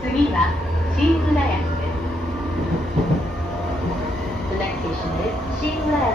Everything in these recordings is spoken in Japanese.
次は新浦安です。The next station is 新浦安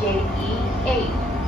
JE8。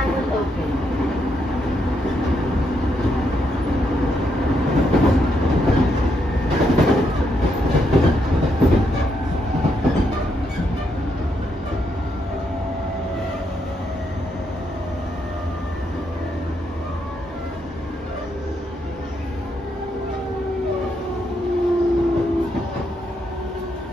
line was open.